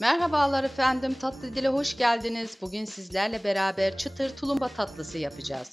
Merhabalar efendim, Tatlı Dile hoş geldiniz. Bugün sizlerle beraber çıtır tulumba tatlısı yapacağız.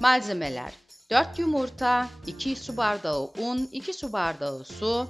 Malzemeler 4 yumurta, 2 su bardağı un, 2 su bardağı su,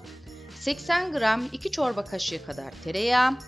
80 gram 2 çorba kaşığı kadar tereyağı,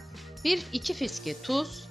1-2 fiske tuz,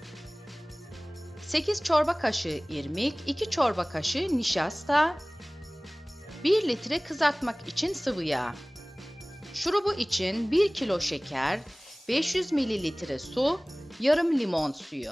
8 çorba kaşığı irmik, 2 çorba kaşığı nişasta, 1 litre kızartmak için sıvı yağ. Şurubu için 1 kilo şeker, 500 mililitre su, yarım limon suyu.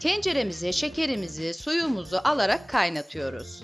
Tenceremize şekerimizi, suyumuzu alarak kaynatıyoruz.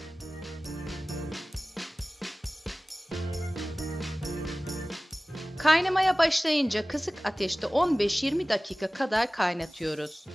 Kaynamaya başlayınca kısık ateşte 15-20 dakika kadar kaynatıyoruz.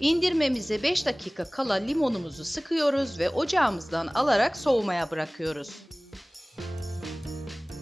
İndirmemize 5 dakika kala limonumuzu sıkıyoruz ve ocağımızdan alarak soğumaya bırakıyoruz.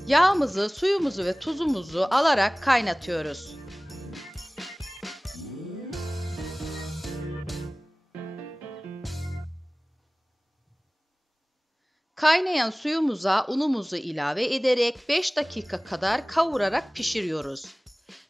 Yağımızı, suyumuzu ve tuzumuzu alarak kaynatıyoruz. Kaynayan suyumuza unumuzu ilave ederek 5 dakika kadar kavurarak pişiriyoruz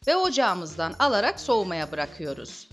ve ocağımızdan alarak soğumaya bırakıyoruz.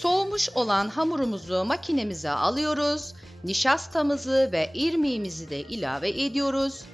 Soğumuş olan hamurumuzu makinemize alıyoruz. Nişastamızı ve irmiğimizi de ilave ediyoruz.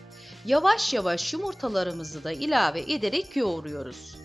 Yavaş yavaş yumurtalarımızı da ilave ederek yoğuruyoruz.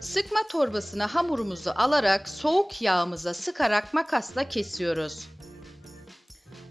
Sıkma torbasına hamurumuzu alarak soğuk yağımıza sıkarak makasla kesiyoruz.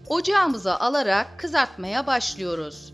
Ocağımıza alarak kızartmaya başlıyoruz.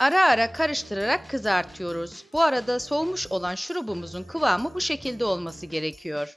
Ara ara karıştırarak kızartıyoruz. Bu arada soğumuş olan şurubumuzun kıvamı bu şekilde olması gerekiyor.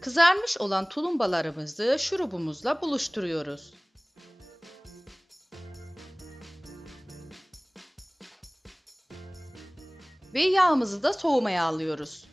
Kızarmış olan tulumbalarımızı şurubumuzla buluşturuyoruz. Ve yağımızı da soğumaya alıyoruz.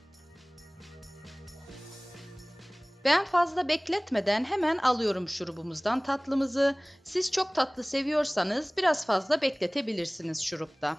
Ben fazla bekletmeden hemen alıyorum şurubumuzdan tatlımızı. Siz çok tatlı seviyorsanız biraz fazla bekletebilirsiniz şurupta.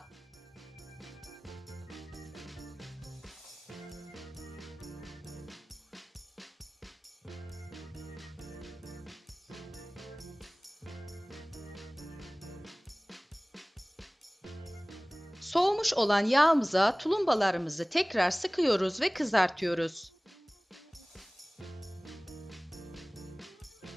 Soğumuş olan yağımıza tulumbalarımızı tekrar sıkıyoruz ve kızartıyoruz.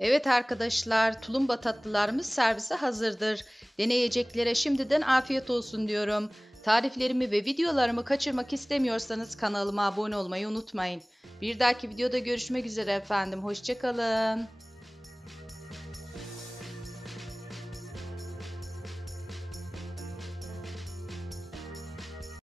Evet arkadaşlar, tulumba tatlılarımız servise hazırdır. Deneyeceklere şimdiden afiyet olsun diyorum. Tariflerimi ve videolarımı kaçırmak istemiyorsanız kanalıma abone olmayı unutmayın. Bir dahaki videoda görüşmek üzere efendim. Hoşçakalın.